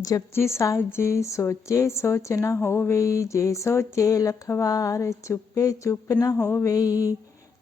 ਜਪਜੀ ਸਾਹਿਬ ਜੀ, ਸੋਚੇ ਸੋਚ ਨਾ ਹੋਵੇ, ਜੇ ਸੋਚੇ ਲਖਵਾਰ, ਚੁੱਪੇ ਚੁੱਪ ਨਾ ਹੋਵੇ,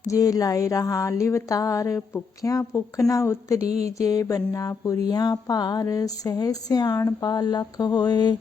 ਜੇ ਲਾਏ ਰਹਾ ਲਿਵਤਾਰ, ਭੁੱਖਿਆਂ ਭੁੱਖ ਨ ਉਤਰੀ, ਜੇ ਬੰਨਾ ਪੁਰੀਆਂ ਭਾਰ, ਸਹਿ ਸਿਆਣ ਪਾ ਲਖ ਹੋਏ,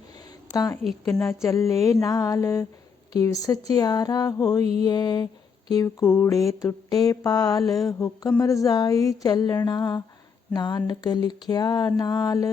ਤਾਂ ਇੱਕ ਨਾ ਚੱਲੇ ਨਾਲ, ਕਿਵ ਸਚਿਆਰਾ ਹੋਈਐ, ਕਿਵ ਕੂੜੇ ਟੁੱਟੇ ਪਾਲ, ਹੁਕਮ ਰਜ਼ਾਈ ਚੱਲਣਾ, ਨਾਨਕ ਲਿਖਿਆ ਨਾਲ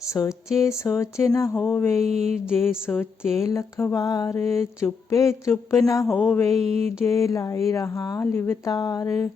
ਸੋਚੇ ਸੋਚ ਨਾ ਹੋਵੇ ਜੇ ਸੋਚੇ ਲਖਵਾਰ, ਚੁੱਪੇ ਚੁੱਪ ਨਾ ਹੋਵੇ ਜੇ ਲਾਈ ਰਹਾ ਲਿਵਤਾਰ।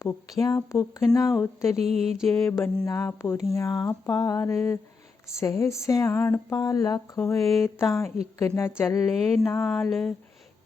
ਭੁੱਖਿਆ ਭੁੱਖ ਨਾ ਉਤਰੀ ਜੇ ਬੰਨਾ ਪੁਰੀਆਂ ਪਾਰ। ਸਹਿ ਸਿਆਣ ਪਾ ਲਖ ਹੋਏ ਤਾਂ ਇੱਕ ਨਾ ਚੱਲੇ ਨਾਲ।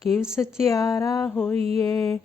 ਕਿਵ ਸਚਿਆਰਾ ਹੋਈਏ,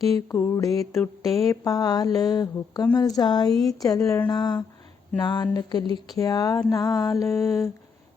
ਕਿ ਕੂੜੇ ਟੁੱਟੇ ਪਾਲ। ਹੁਕਮ ਰਜ਼ਾਈ ਚੱਲਣਾ ਨਾਨਕ ਲਿਖਿਆ ਨਾਲ।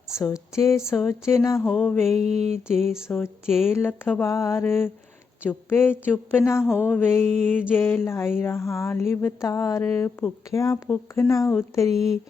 ਸੋਚੇ ਸੋਚ ਨਾ ਹੋਵੇ ਜੇ ਸੋਚੇ ਲਖਵਾਰ, ਚੁੱਪੇ ਚੁੱਪ ਨਾ ਹੋਵੇ ਜੇ ਲਾਈ ਰਹਾ ਲਿਵਤਾਰ। ਭੁੱਖਿਆ ਭੁੱਖ ਨਾ ਉਤਰੀ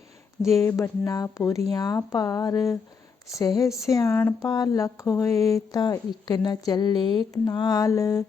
ਜੇ ਬੰਨਾ ਪੁਰੀਆਂ ਪਾਰ। ਸਹਿ ਸਿਆਣ ਪਾ ਲਖ ਹੋਏ ਤਾਂ ਇੱਕ ਨ ਚੱਲੇ ਨਾਲ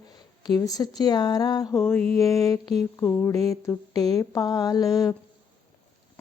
ਕਿਵ ਸਚਿਆਰਾ ਹੋਈਏ, ਕਿ ਕੂੜੇ ਟੁੱਟੇ ਪਾਲ।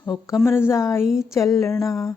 ਹੁਕਮ ਰਜ਼ਾਈ ਚੱਲਣਾ,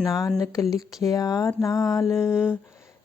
ਨਾਨਕ ਲਿਖਿਆ ਨਾਲ।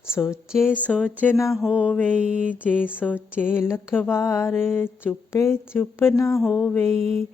ਸੋਚੇ ਸੋਚ ਨਾ ਹੋਵੇ ਜੇ ਸੋਚੇ ਲਖਵਾਰ, ਚੁੱਪੇ ਚੁੱਪ ਨਾ ਹੋਵੇ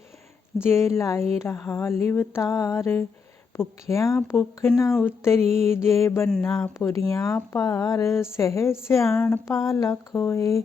ਜੇ ਲਾਏ ਰਹਾ ਲਿਵਤਾਰ ਭੁੱਖਿਆਂ ਭੁੱਖ ਨਾ ਉਤਰੀ ਜੇ ਬੰਨਾ ਪੁਰੀਆਂ ਪਾਰ ਸਹਿ ਸਿਆਣ ਪਾ ਲਖ ਹੋਏ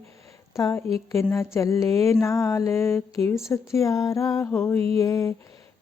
ਤਾਂ ਇੱਕ ਨਾ ਚੱਲੇ ਨਾਲ, ਕਿਵ ਸਚਿਆਰਾ ਹੋਈਏ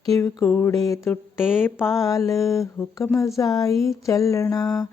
ਕਿਵ ਕੂੜੇ ਟੁੱਟੇ ਪਾਲ, ਹੁਕਮ ਰਜ਼ਾਈ ਚੱਲਣਾ,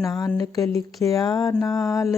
ਨਾਨਕ ਲਿਖਿਆ ਨਾਲ।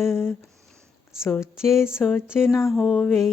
ਸੋਚੇ ਸੋਚ ਨਾ ਹੋਵੇ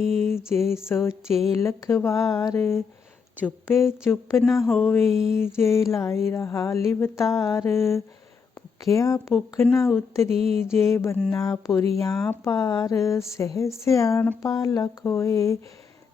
ਜੇ ਸੋਚੇ ਲਖਵਾਰ, ਚੁੱਪੇ ਚੁੱਪ ਨਾ ਹੋਵੇ ਜੇ ਲਾਈ ਰਹਾ ਲਿਵਤਾਰ। ਭੁੱਖਿਆਂ ਭੁੱਖ ਨਾ ਉਤਰੀ ਜੇ ਬੰਨਾ ਪੁਰੀਆਂ ਪਾਰ, ਸਹਿ ਸਿਆਣ ਪਾ ਲਖ ਹੋਏ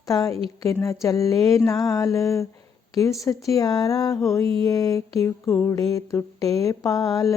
ਤਾਂ ਇੱਕ ਨਾ ਚੱਲੇ ਨਾਲ। ਕਿਵ ਸਚਿਆਰਾ ਹੋਈਏ ਕਿਵ ਕੂੜੇ ਟੁੱਟੇ ਪਾਲ।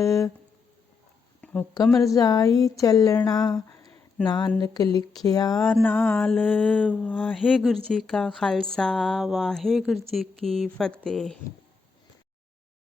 ਹੁਕਮ ਰਜ਼ਾਈ ਚੱਲਣਾ, ਨਾਨਕ ਲਿਖਿਆ ਨਾਲ। ਵਾਹਿਗੁਰੂ ਜੀ ਕਾ ਖਾਲਸਾ, ਵਾਹਿਗੁਰੂ ਜੀ ਕੀ ਫਤਿਹ।